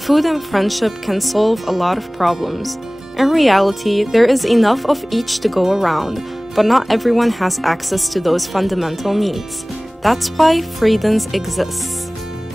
food and friendship can solve a lot of problems. In reality, there is enough of each to go around, but not everyone has access to those fundamental needs. That's why Friedens exists.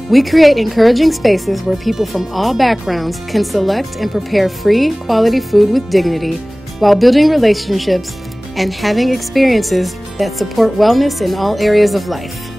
We create encouraging spaces where people from all backgrounds can select and prepare free, quality food with dignity while building relationships and having experiences that support wellness in all areas of life.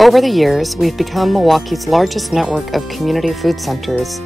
Over the years, we've become Milwaukee's largest network of community food centers.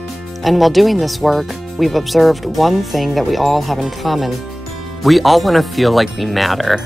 And while doing this work, we've observed one thing that we all have in common. We all want to feel like we matter,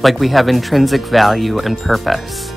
like we have intrinsic value and purpose.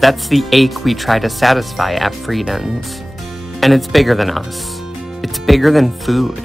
That's the ache we try to satisfy at Friedens. And it's bigger than us. It's bigger than food.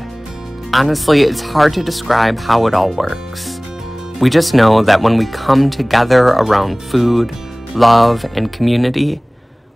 Honestly, it's hard to describe how it all works. We just know that when we come together around food, love, and community,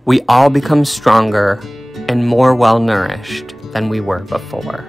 we all become stronger and more well nourished than we were before.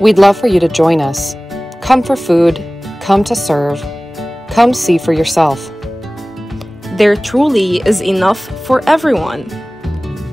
We'd love for you to join us. Come for food, come to serve, come see for yourself. There truly is enough for everyone.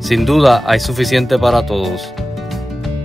Sin duda hay suficiente para todos.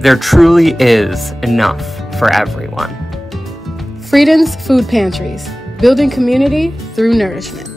There truly is enough for everyone. Friedens Food Pantries, building community through nourishment.